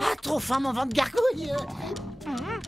Ah, trop faim, mon ventre gargouille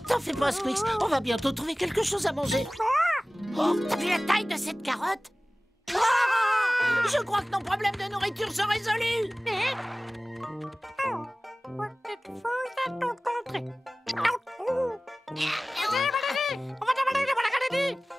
T'en fais pas, Squix, on va bientôt trouver quelque chose à manger. Oh, t'as vu la taille de cette carotte Ah Je crois que nos problèmes de nourriture sont résolus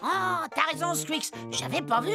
Oh, t'as raison, Squix, j'avais pas vu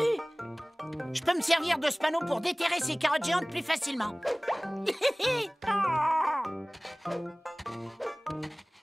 Je peux me servir de ce panneau pour déterrer ces carottes géantes plus facilement.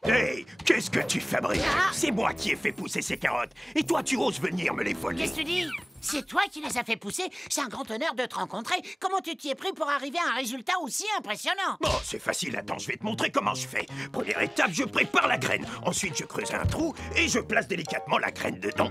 Hey, qu'est-ce que tu fabriques? Ah. C'est moi qui ai fait pousser ces carottes. Et toi, tu oses venir me les voler Qu'est-ce que tu dis? C'est toi qui les as fait pousser C'est un grand honneur de te rencontrer. Comment tu t'y es pris pour arriver à un résultat aussi impressionnant? Bon, c'est facile, attends, je vais te montrer comment je fais. Première étape, je prépare la graine. Ensuite, je creuse un trou et je place délicatement la graine dedans.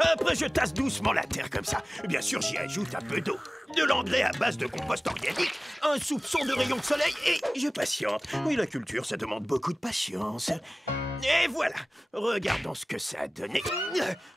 Après, je tasse doucement la terre comme ça. Bien sûr, j'y ajoute un peu d'eau, de l'engrais à base de compost organique, un soupçon de rayon de soleil et je patiente. Oui, la culture, ça demande beaucoup de patience. Et voilà, regardons ce que ça a donné.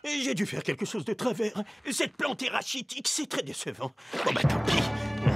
J'ai dû faire quelque chose de travers. Cette plante est rachitique, c'est très décevant. Bon bah tant pis. Oh,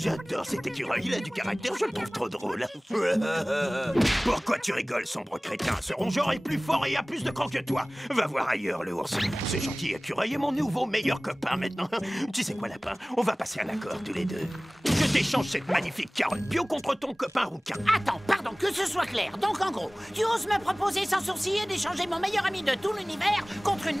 j'adore cet écureuil, il a du caractère, je le trouve trop drôle. Pourquoi tu rigoles, sombre crétin? Ce rongeur est plus fort et a plus de cran que toi. Va voir ailleurs, le ours. Ce gentil écureuil est mon nouveau meilleur copain maintenant. Tu sais quoi, lapin? On va passer un accord tous les deux. Je t'échange cette magnifique carotte bio contre ton copain rouquin. Attends, pardon, que ce soit clair. Donc en gros, tu oses me proposer sans sourciller d'échanger mon meilleur ami de tout l'univers contre une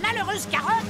malheureuse carotte?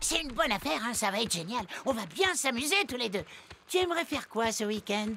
C'est une bonne affaire, hein, ça va être génial. On va bien s'amuser tous les deux. Tu aimerais faire quoi ce week-end?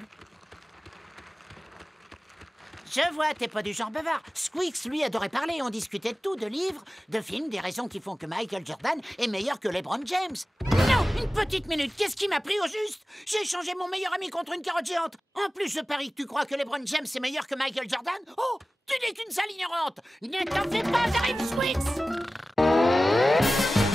Je vois, t'es pas du genre bavard. Squeaks, lui, adorait parler. On discutait de tout, de livres, de films, des raisons qui font que Michael Jordan est meilleur que LeBron James. Non, une petite minute, qu'est-ce qui m'a pris au juste? J'ai échangé mon meilleur ami contre une carotte géante. En plus, je parie que tu crois que LeBron James est meilleur que Michael Jordan? Oh, tu n'es qu'une sale ignorante Ne t'en fais pas, j'arrive, Squeaks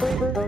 Bye.